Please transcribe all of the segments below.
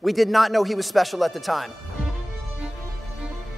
We did not know he was special at the time.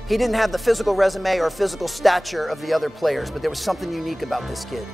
He didn't have the physical resume or physical stature of the other players, but there was something unique about this kid.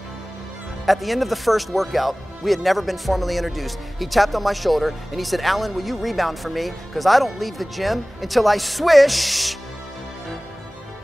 At the end of the first workout, we had never been formally introduced. He tapped on my shoulder and he said, Alan, will you rebound for me? Because I don't leave the gym until I swish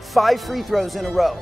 five free throws in a row.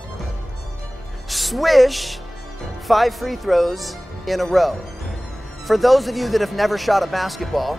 Swish five free throws in a row. For those of you that have never shot a basketball,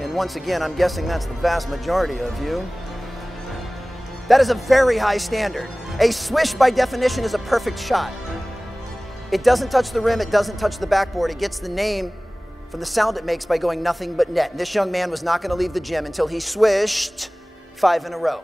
and once again, I'm guessing that's the vast majority of you, that is a very high standard. A swish, by definition, is a perfect shot. It doesn't touch the rim, it doesn't touch the backboard. It gets the name from the sound it makes by going nothing but net. And this young man was not going to leave the gym until he swished five in a row,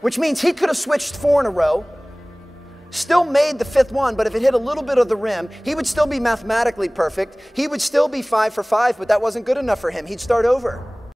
which means he could have swished four in a row, still made the fifth one, but if it hit a little bit of the rim, he would still be mathematically perfect. He would still be five for five, but that wasn't good enough for him. He'd start over.